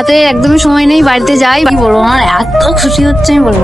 হাতে একদমই সময় নেই, বাড়িতে যাই বলব? আমার এত খুশি হচ্ছে, আমি বলব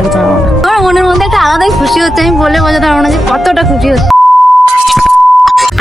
আমার মনের মধ্যে একটা আলাদাই খুশি হচ্ছে, আমি বলে বোঝাতে পারব না যে কতটা খুশি হচ্ছে।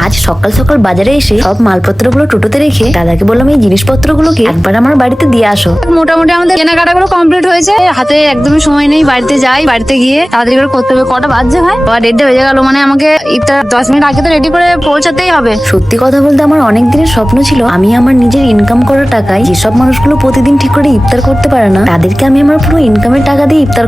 আজ সকাল সকাল বাজারে এসে সব মালপত্রগুলো টোটোতে রেখে দাদাকে বললাম এই জিনিসপত্রগুলোকে একবার আমার বাড়িতে দিয়ে আসো। মোটামুটি আমাদের কেনাকাটাগুলো কমপ্লিট হয়েছে। হাতে একদমই সময় নেই বাড়িতে যাই বাড়িতে গিয়ে তাড়াতাড়ি করে করতে হবে। কটা বাজছে ভাই? বা দেড়টা বেজে গেল মানে আমাকে ইফতার দশ মিনিট আগে তো রেডি করে পৌঁছাতেই হবে। সত্যি কথা বলতে আমার অনেক দিনের স্বপ্ন ছিল আমি আমার নিজের ইনকাম করা টাকায় যেসব মানুষগুলো প্রতিদিন ঠিক করে ইফতার করতে পারে না তাদেরকে আমি আমার পুরো ইনকামের টাকা দিয়ে ইফতার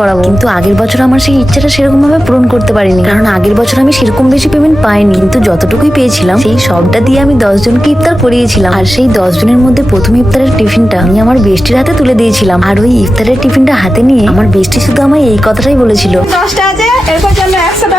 করাবো। কিন্তু আগের বছর আমার সেই ইচ্ছাটা সেরকম ভাবে পূরণ করতে পারিনি। কারণ আগের বছর আমি সেরকম বেশি পেমেন্ট পাইনি। কিন্তু যতটুকুই পেয়েছিলাম সেই সবটা দিয়ে আমি দশজনকে ইফতার করিয়েছিলাম। আর সেই দশজনের মধ্যে প্রথম ইফতারের টিফিনটা আমি আমার বেষ্টির হাতে তুলে দিয়েছিলাম। আর ওই ইফতারের টিফিনটা হাতে নিয়ে আমার বেষ্টি শুধু আমায় এই কথাটাই বলেছিল। দশটা আছে, এরপর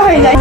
হয়ে যায়।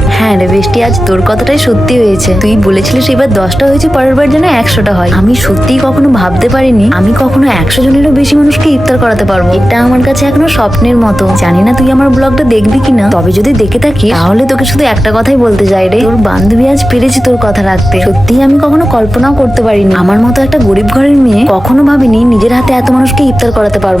হ্যাঁ রে বৃষ্টি, আজ তোর কথাটাই সত্যি হয়েছে। তুই বলেছিলিস এবার দশটা হয়েছে, পরের বার যেন একশোটা হয়। আমি সত্যিই কখনো ভাবতে পারিনি, আমি কখনো একশো জনেরও বেশি মানুষকে ইফতার করাতে পারব। এটা আমার কাছে এখনও স্বপ্নের মতো। জানি না তুই আমার ব্লগটা দেখবি কিনা, তবে যদি দেখে থাকি তাহলে তোকে শুধু একটা কথাই বলতে চাই রে। তোর বান্ধবী আজ পেরেছি তোর কথা রাখতে। সত্যিই আমি কখনো কল্পনাও করতে পারিনি। আমার মতো একটা গরিব ঘরের মেয়ে কখনো ভাবিনি নিজের হাতে এত মানুষকে ইফতার করাতে পারব।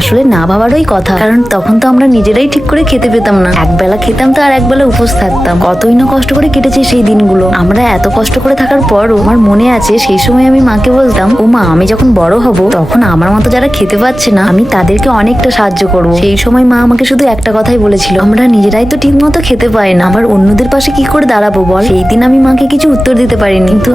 আসলে না ভাবারই কথা, কারণ তখন তো আমরা নিজেরাই ঠিক করে খেতে পেতাম না। একবেলা খেতাম তো আর একবেলা উপোস থাকতাম। কতই না কষ্ট করে কেটেছে সেই দিনগুলো। আমরা এত কষ্ট করে থাকার পরও আমার মনে আছে, সেই সময় আমি মাকে বলতাম ও মা আমি যখন বড় হব, তখন আমার মতো যারা খেতে পাচ্ছে না, আমি তাদেরকে অনেকটা সাহায্য করব। সেই সময় মা আমাকে শুধু একটা কথাই বলেছিল, আমরা নিজেরাই তো ঠিক মতো খেতে পাই না, আবার অন্যদের পাশে কি করে দাঁড়াবো বল? সেই দিন আমি মাকে কিছু উত্তর দিতে পারিনি, কিন্তু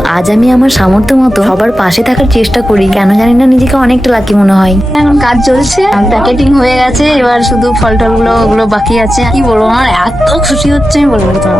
আজ আমি আমার সামর্থ্য মতো সবার পাশে থাকার চেষ্টা করি। কেন জানি না নিজেকে অনেকটা লাকি মনে হয়। এখন কাজ চলছে প্যাকেটিং হয়ে গেছে, এবার শুধু ফল টলগুলো ওগুলো বাকি আছে। কি বলব, আমার এত খুশি হচ্ছে, আমি বলব না।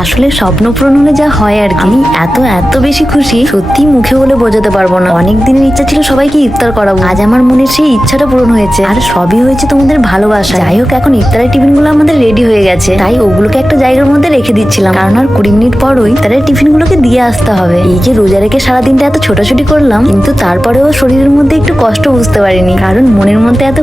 আসলে স্বপ্ন পূরণ হলে যা হয় আর আমি এত এত বেশি খুশি সত্যি মুখে বলে বোঝাতে পারব না। অনেক দিনের ইচ্ছা ছিল সবাইকে ইফতার করাবো। আজ আমার মনে সেই ইচ্ছাটা পূরণ হয়েছে। আর সবই হয়েছে তোমাদের ভালোবাসা যাই হোক, এখন ইফতারের টিফিনগুলো আমাদের রেডি হয়ে গেছে। তাই ওগুলোকে একটা জায়গার মধ্যে রেখে দিচ্ছিলাম। কারণ আর কুড়ি মিনিট পরই ইফতারের টিফিন গুলোকে দিয়ে আসতে হবে। এই যে রোজা রেখে সারাদিনটা এত ছোটাছুটি করলাম, কিন্তু তারপরেও শরীরের মধ্যে একটু কষ্ট বুঝতে পারিনি। কারণ মনের মধ্যে এত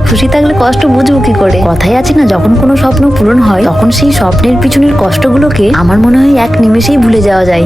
খুশি থাকলে কষ্ট বুঝব কি করে? কথাই আছে না, যখন কোনো স্বপ্ন পূরণ হয়, তখন সেই স্বপ্নের পিছনের কষ্টগুলোকে আমার মনে হয় এক নিমেষেই ভুলে যাওয়া যায়।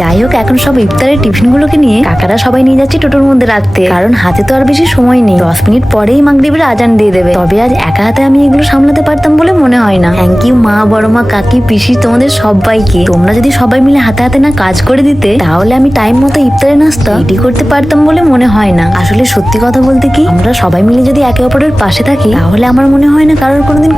যাই হোক, এখন সব ইফতারের টিফিনগুলোকে নিয়ে কাকারা সবাই নিয়ে যাচ্ছে টোটোর মধ্যে রাখতে। কারণ হাতে তো আর বেশি সময় নেই। দশ মিনিট পরেই মাগরিবের আজান দিয়ে দেবে। তবে আজ একা হাতে আমি এগুলো সামলাতে পারতাম বলে মনে হয় না। থ্যাংক ইউ মা, বড় মা, কাকি, পিসি, তোমাদের সবাইকে। তোমরা যদি সবাই মিলে হাতে হাতে না কাজ করে দিতে, তাহলে আমি টাইম মতো ইফতারের নাস্তা রেডি করতে পারতাম বলে মনে হয় না। আসলে সত্যি কথা বলতে কি, আমরা সবাই মিলে যদি একে অপরের পাশে থাকি, তাহলে আমার মনে হয় না কারোর কোনোদিন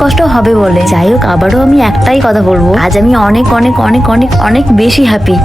কষ্ট হবে বলে। যাই হোক, আবারও আমি একটাই কথা বলব। আজ আমি অনেক অনেক অনেক অনেক অনেক বেশি হ্যাপি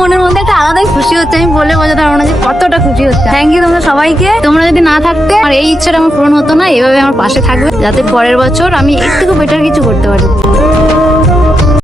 মনের মধ্যে একটা আলাদাই খুশি হচ্ছে, আমি বলে বোঝা পারব না যে কতটা খুশি হচ্ছে। থ্যাংক ইউ তোমরা সবাইকে। তোমরা যদি না থাকতে আর এই ইচ্ছাটা আমার পূরণ হতো না, এভাবে আমার পাশে থাকবে, যাতে পরের বছর আমি এর বেটার কিছু করতে পারি।